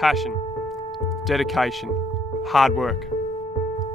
Passion, dedication, hard work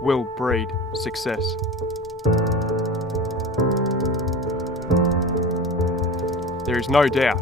will breed success. There is no doubt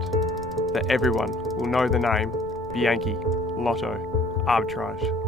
that everyone will know the name Bianchi Lotto Arbitrage.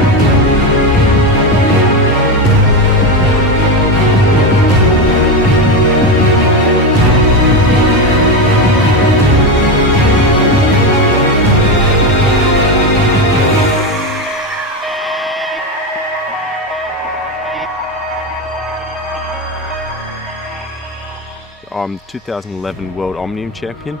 I'm 2011 World Omnium Champion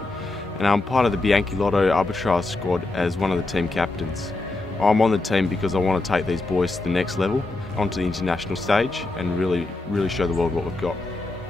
and I'm part of the Bianchi Lotto Arbitrage squad as one of the team captains. I'm on the team because I want to take these boys to the next level, onto the international stage and really, really show the world what we've got.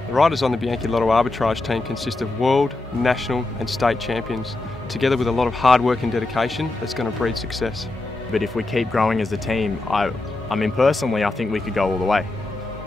The riders on the Bianchi Lotto Arbitrage team consist of world, national and state champions, together with a lot of hard work and dedication that's going to breed success. But if we keep growing as a team, I, I mean personally I think we could go all the way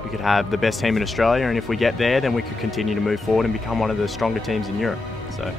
we could have the best team in Australia, and if we get there, then we could continue to move forward and become one of the stronger teams in Europe. So,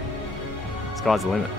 sky's the limit.